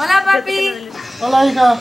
Hola, papi. Hola, hija.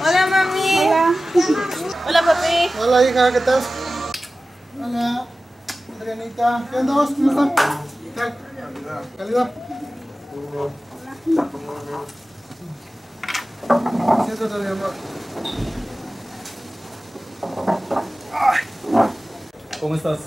Hola, mami. Hola. Hola, papi. Hola, hija, ¿qué tal? Hola, Adrianita. ¿Qué onda vos? ¿Cómo están? ¿Qué tal? Calidad. Siéntate, mi amor. ¿Cómo estás?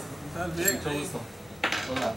Bien, mucho gusto. Hola.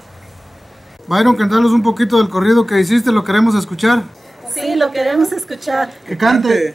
Byron, cantanos un poquito del corrido que hiciste, lo queremos escuchar. Sí, lo queremos escuchar. Que cante.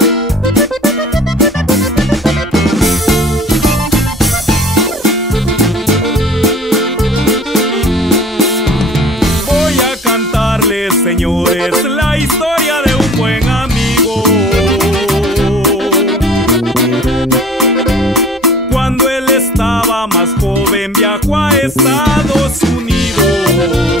Estaba más joven, viajó a Estados Unidos.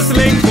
En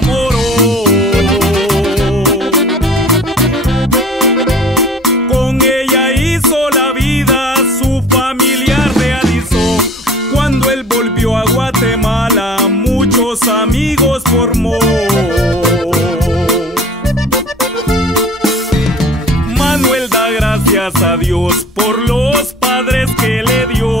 a Dios por los padres que le dio.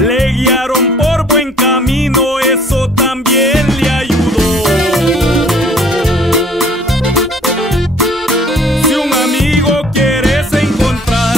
Le guiaron por buen camino, eso también le ayudó. Si un amigo quieres encontrar,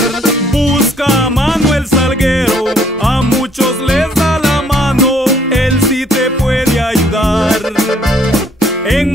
busca a Manuel Salguero. A muchos les da la mano, él sí te puede ayudar. En